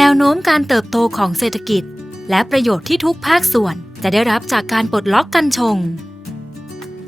แนวโน้มการเติบโตของเศรษฐกิจ และประโยชน์ที่ทุกภาคส่วนจะได้รับจากการปลดล็อกกัญชง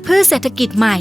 พืชเศรษฐกิจใหม่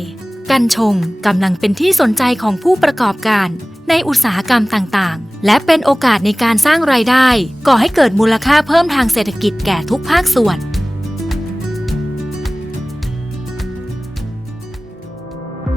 กัญชงกำลังเป็นที่สนใจของผู้ประกอบการในอุตสาหกรรมต่างๆ และเป็นโอกาสในการสร้างรายได้ ก่อให้เกิดมูลค่าเพิ่มทางเศรษฐกิจแก่ทุกภาคส่วน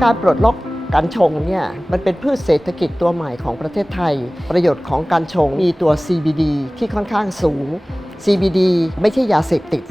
การปลดล็อก กัญชงเนี่ยมันเป็นพืชเศรษฐกิจตัวใหม่ของประเทศไทย ประโยชน์ของกัญชงมีตัว CBD ที่ค่อนข้างสูง CBD ไม่ใช่ยาเสพติด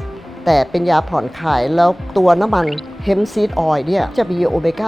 แต่เป็นยาผ่อนคลายแล้วตัวน้ำมันเฮมซีดออยเนี่ยจะมีโอเมก้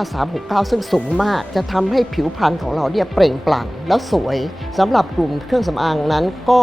า 369 ซึ่งสูงมาก จะทำให้ผิวพรรณของเราเนี่ยเปล่งปลั่งแล้วสวยสำหรับกลุ่มเครื่องสำอางนั้นก็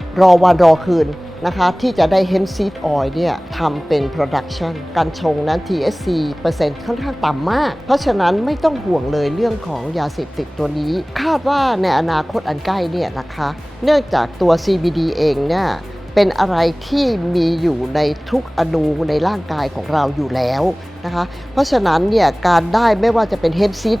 รอวันรอคืนนะคะที่จะได้ hemp seed oil เนี่ยทำเป็น production การชงนั้น THC เปอร์เซ็นต์ค่อนข้างต่ำมาก เพราะฉะนั้นไม่ต้องห่วงเลยเรื่องของยาเสพติดตัวนี้ คาดว่าในอนาคตอันใกล้เนี่ยนะคะ เนื่องจากตัว CBD เองเนี่ยเป็นอะไรที่มีอยู่ในทุกอนูในร่างกายของเราอยู่แล้วนะคะ เพราะฉะนั้นเนี่ยการได้ไม่ว่าจะเป็น hemp seed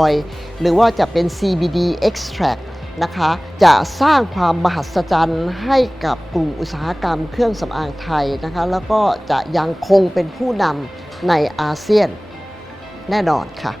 oil หรือว่าจะเป็น CBD extract นะคะ จะสร้างความมหัศจรรย์ให้กับกลุ่มอุตสาหกรรมเครื่องสำอางไทยนะคะ แล้วก็จะยังคงเป็นผู้นำในอาเซียนแน่นอนค่ะ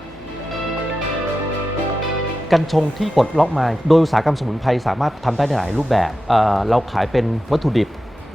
กัญชงที่ปลดล็อกมา โดยอุตสาหกรรมสมุนไพรสามารถทำได้ในหลายรูปแบบเเราขายเป็นวัตถุดิบ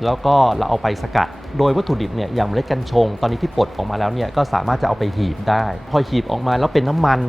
แล้วก็เราเอาไปสกัด โดยวัตถุดิบเนี่ยอย่างเมล็ดกัญชง ตอนนี้ที่ปลดออกมาแล้วเนี่ยก็สามารถจะเอาไปหีบได้ พอหีบออกมาแล้วเป็นน้ำมัน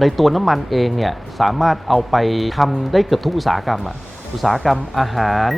ในตัวน้ำมันเองเนี่ยสามารถเอาไปทำได้เกือบทุกอุตสาหกรรมอะอุตสาหกรรมอาหาร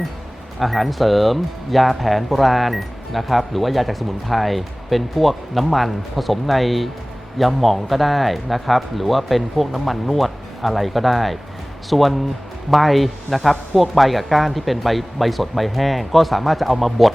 อาหารเสริม ยาแผนโบราณนะครับหรือว่ายาจากสมุนไพรเป็นพวกน้ำมันผสมในยาหม่องก็ได้นะครับหรือว่าเป็นพวกน้ำมันนวดอะไรก็ได้ ส่วนใบนะครับพวกใบกับก้านที่เป็นใบใบสดใบแห้ง ก็สามารถจะเอามาบด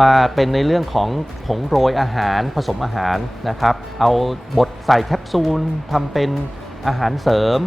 มาเป็นในเรื่องของผงโรยอาหารผสมอาหารนะครับ เอาบดใส่แคปซูลทำเป็นอาหารเสริม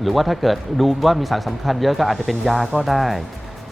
หรือว่าถ้าเกิดดูว่ามีสารสำคัญเยอะก็อาจจะเป็นยาก็ได้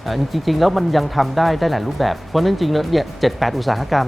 อ่าจริง ๆ แล้วมันยังทำได้ได้หลายรูปแบบ เพราะนั้นจริงแล้วเนี่ยเจ็ดแปดอุตสาหกรรม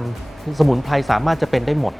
สมุนไพรสามารถจะเป็นได้หมด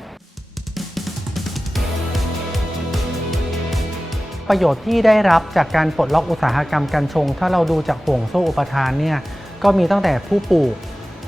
ประโยชน์ที่ได้รับจากการปลดล็อกอุตสาหกรรมกัญชง ถ้าเราดูจากห่วงโซ่อุปทานเนี่ยก็มีตั้งแต่ผู้ปลูก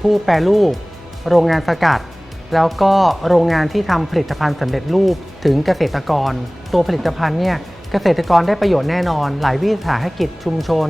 ผู้แปรรูป โรงงานสกัด แล้วก็โรงงานที่ทำผลิตภัณฑ์สำเร็จรูปถึงเกษตรกร ตัวผลิตภัณฑ์เนี่ยเกษตรกรได้ประโยชน์แน่นอน หลายวิสาหกิจชุมชน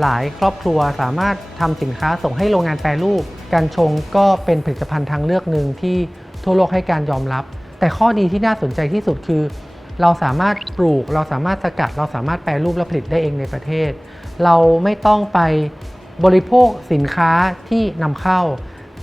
หลายครอบครัวสามารถทำสินค้าส่งให้โรงงานแปรรูปกัญชงก็เป็นผลิตภัณฑ์ทางเลือกหนึ่งที่ทั่วโลกให้การยอมรับ แต่ข้อดีที่น่าสนใจที่สุดคือ เราสามารถปลูก เราสามารถสกัด เราสามารถแปรรูปและผลิตได้เองในประเทศ เราไม่ต้องไป บริโภคสินค้าที่นำเข้า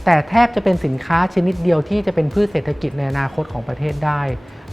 แต่แทบจะเป็นสินค้าชนิดเดียวที่จะเป็นพืชเศรษฐกิจในอนาคตของประเทศได้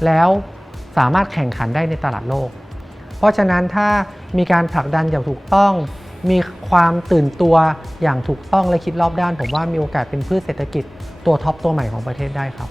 แล้วสามารถแข่งขันได้ในตลาดโลก เพราะฉะนั้นถ้ามีการผลักดันอย่างถูกต้อง มีความตื่นตัวอย่างถูกต้องและคิดรอบด้าน ผมว่ามีโอกาสเป็นพืชเศรษฐกิจตัวท็อปตัวใหม่ของประเทศได้ครับ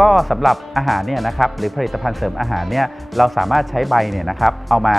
ก็สำหรับอาหารเนี่ยนะครับหรือผลิตภัณฑ์เสริมอาหารเนี่ยเราสามารถใช้ใบเนี่ยนะครับเอามา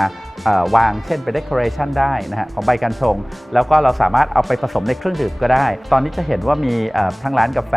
วางเช่นเป็น decoration ได้นะฮะของใบกัญชง แล้วก็เราสามารถเอาไปผสมในเครื่องดื่มก็ได้ ตอนนี้จะเห็นว่ามีทั้งร้านกาแฟ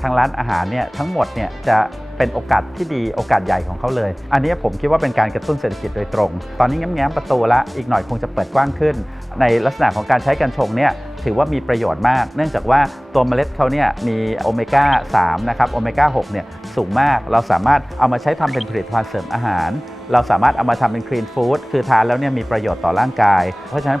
ทั้งร้านอาหารเนี่ยทั้งหมดเนี่ยจะเป็นโอกาสที่ดีโอกาสใหญ่ของเขาเลย อันนี้ผมคิดว่าเป็นการกระตุ้นเศรษฐกิจโดยตรง ตอนนี้แง้มๆประตูละอีกหน่อยคงจะเปิดกว้างขึ้น ในลักษณะของการใช้กัญชงเนี่ยถือว่ามีประโยชน์มาก เนื่องจากว่าตัวเมล็ดเขาเนี่ยมีโอเมก้า3นะครับโอเมก้า6เนี่ยสูงมาก เราสามารถเอามาใช้ทำเป็นผลิตภัณฑ์เสริมอาหาร เราสามารถเอามาทำเป็นคลีนฟู้ดคือทานแล้วเนี่ยมีประโยชน์ต่อร่างกาย เพราะฉะนั้น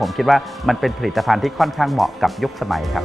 ผมคิดว่ามันเป็นผลิตภัณฑ์ที่ค่อนข้างเหมาะกับยุคสมัยครับ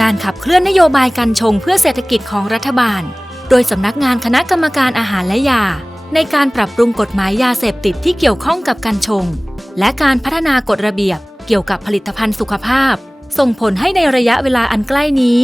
การขับเคลื่อนนโยบายกัญชงเพื่อเศรษฐกิจของรัฐบาล โดยสำนักงานคณะกรรมการอาหารและยา ในการปรับปรุงกฎหมายยาเสพติดที่เกี่ยวข้องกับกัญชง และการพัฒนากฎระเบียบเกี่ยวกับผลิตภัณฑ์สุขภาพ ส่งผลให้ในระยะเวลาอันใกล้นี้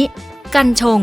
กัญชง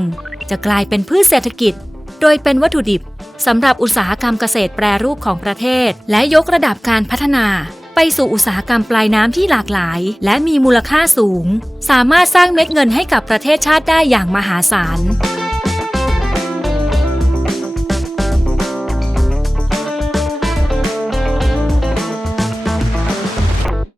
จะกลายเป็นพืชเศรษฐกิจ โดยเป็นวัตถุดิบสำหรับอุตสาหกรรมเกษตรแปรรูปของประเทศ และยกระดับการพัฒนา ไปสู่อุตสาหกรรมปลายน้ำที่หลากหลาย และมีมูลค่าสูง สามารถสร้างเม็ดเงินให้กับประเทศชาติได้อย่างมหาศาล